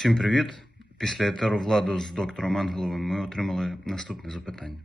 Всім привіт! Після етеру владу з доктором Ангеловим ми отримали наступне запитання.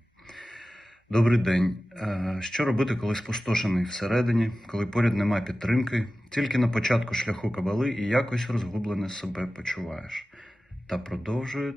Добрий день. Е, Що робити, коли спустошений всередині, коли поряд немає підтримки, тільки на початку шляху кабали і якось розгублене себе почуваєш? Та продовжує.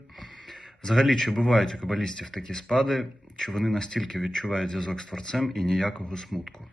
Взагалі, чи бувають у кабалістів такі спади, чи вони настільки відчувають зв'язок з творцем і ніякого смутку?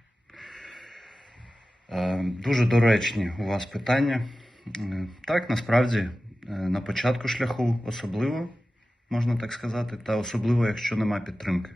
Е, Дуже доречні у вас питання. Е, Так, насправді, на початку шляху особливо, можна так сказати, та особливо, якщо немає підтримки.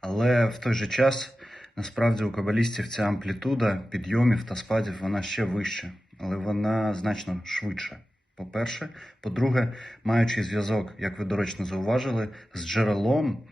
Але в той же час, насправді, у кабалістів ця амплітуда підйомів та спадів вона ще вища, але вона значно швидша. По-перше, по-друге, маючи зв'язок, як ви доречно зауважили, з джерелом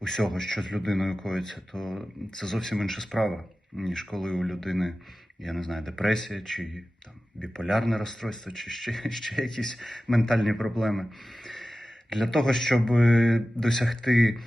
усього, що з людиною коїться, то це зовсім інша справа, ніж коли у людини, я не знаю, депресія, чи там біполярне розстройство, чи ще, ще якісь ментальні проблеми. Для того, щоб е, досягти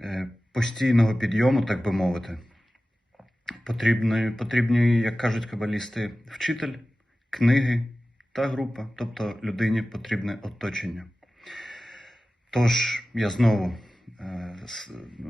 е, постійного підйому, так би мовити, потрібні, потрібні, як кажуть кабалісти, вчитель, книги та група, тобто людині потрібне оточення. Тож я знову е,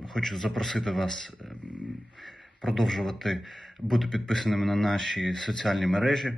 хочу запросити вас продовжувати бути підписаними на наші соціальні мережі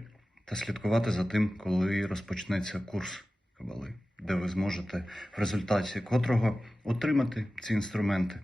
та слідкувати за тим, коли розпочнеться курс кабали, де ви зможете в результаті котрого отримати ці інструменти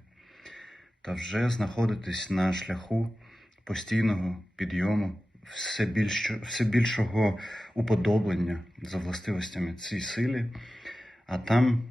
та вже знаходитись на шляху постійного підйому, все, більш, все більшого уподоблення за властивостями цій силі, а там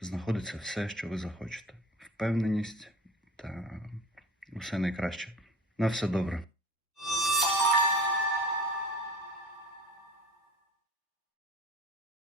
знаходиться все, що ви захочете. Впевненість та усе найкраще. На все добре.